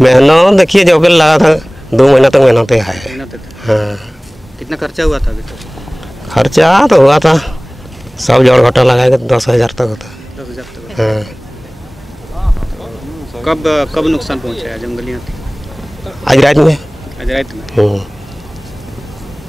मेहनत देखिए जो कि लगा था दो महीना तक मेहनत है। हाँ। कितना खर्चा हुआ था अभी तक? खर्चा तो हुआ था सब जोड़ घटा लगाएगा दस हज़ार तक होता। दस हज़ार तक हाँ। कब कब नुकसान पहुँचा है जंगली आज रात में। आज रात में? हम्म।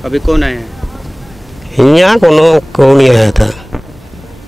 अभी कौन आए हैं? यहाँ कोनो को नहीं आया था।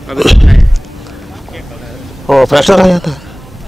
अभी कौन हैं? वो प्रेशर आया था।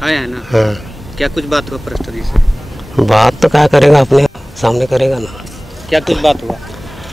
आए हैं ना? हाँ। क्या कुछ बात हुआ प्रस्तर जी से? बात तो क्या करेगा अपने सामने करेगा ना। क्या कुछ बात हुआ?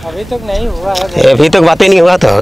अभी तक नहीं हुआ है। अभी तक बातें नहीं हुआ था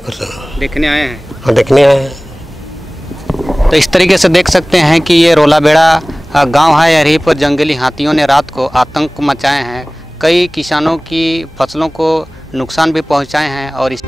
देखने आए हैं? हाँ, देखने आए हैं। तो इस तरीके से देख सकते हैं कि ये रोला बेड़ा गाँव है यहीं पर जंगली हाथियों ने रात को आतंक मचाए हैं। कई किसानों की फ़सलों को नुकसान भी पहुँचाए हैं और इस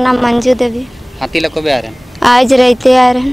नाम मंजू देवी हाथी लोग आ रहे हैं आज रहते आ रहे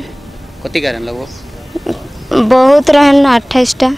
कथी कह रहे हैं लोग बहुत रहन अट्ठाईसटा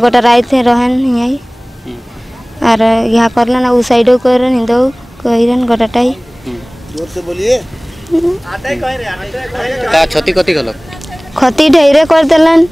गोटा राइते रहन यही और यहाँ करलन उ साइडो करन दो कहरन गोटाटाई का क्षति कथी गलत खती ढेरे कर देलन